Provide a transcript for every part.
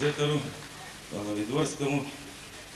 композитору Павловідворському.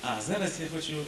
А зараз я хочу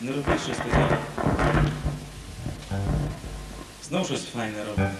не робити щось таке. Знов щось файне робити.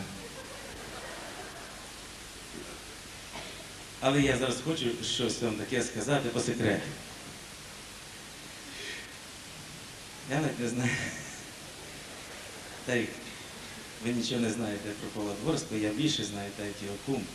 Але я зараз хочу щось вам таке сказати по секрету. Я навіть не знаю. Та й ви нічого не знаєте про Дворського, я більше знаю, так як його кум.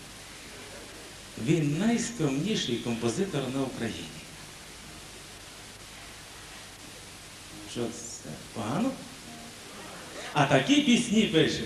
Він найскромніший композитор на Україні. Що це? Погано? А такі пісні пише.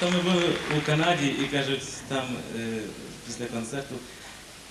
То ми були у Канаді і кажуть, там е, після концерту,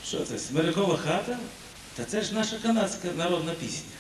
що це, Смирякова хата? Та це ж наша канадська народна пісня.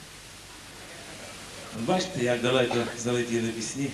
Бачите, як далеко залетіли пісні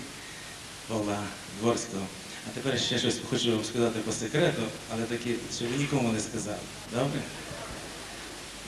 Павла Дворського. А тепер ще щось хочу вам сказати по секрету, але таке, що ви нікому не сказали. Добре?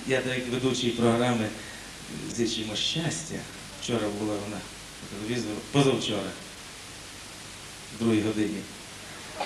Я так як ведучий програми Зичимо щастя. Вчора була вона по телевізору, позавчора, в другій годині.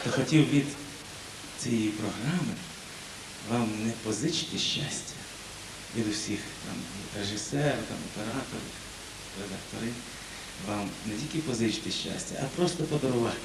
То хотів від цієї програми вам не позичити щастя від усіх там режисерів, там, операторів, редактори. Вам не тільки позичити щастя, а просто подарувати.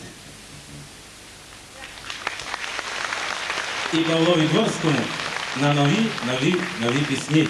І Павлові Дворському на нові, нові, нові пісні.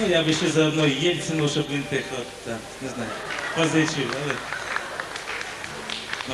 Ну, я би ще заодно Єльцину, щоб він тихо, так, не знаю, позичив, але.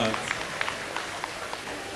От.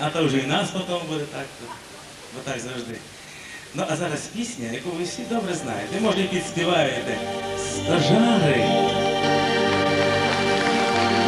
А то вже і нас потім буде так, бо так завжди. Ну, а зараз пісня, яку ви всі добре знаєте, може і підспіваєте. Стажари.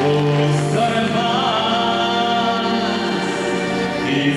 У зарема і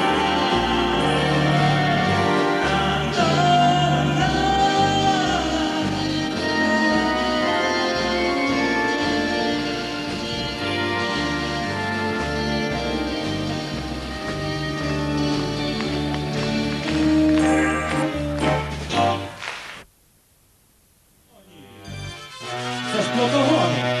just blow the horn.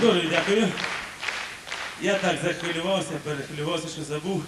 Дуже дякую. Я так захвилювався, перехвилювався, що забув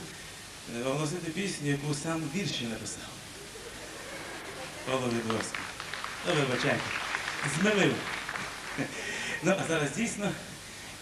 е, оголосити пісню, яку сам вірші написав. Павло Відвозко. Ну, вибачайте. Змилив. Ну, а зараз дійсно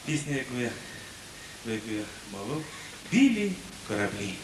пісня, яку я, яку я мовив, білі кораблі.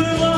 were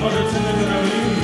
może cenę wyrobił?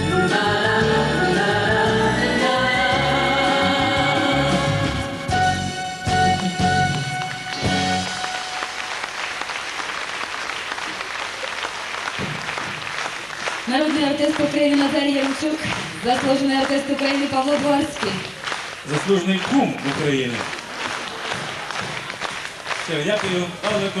Все, дякую Павлику.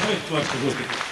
Нових творчих успіхів.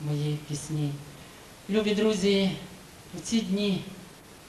мої пісні. Любі друзі, у ці дні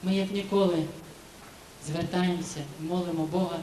ми як ніколи звертаємося, молимо Бога,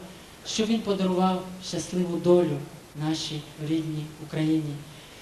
щоб Він подарував щасливу долю нашій рідній Україні.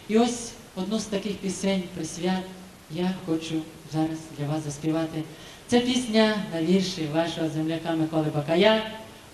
І ось одну з таких пісень присвят я хочу зараз для вас заспівати. Це пісня на вірші вашого земляка Миколи Бакая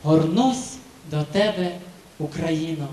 Горнусь до тебе, Україно.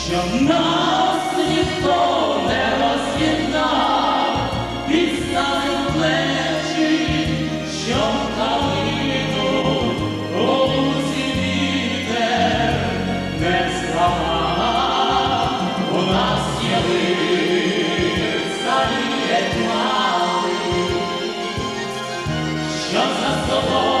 Because of the Lord.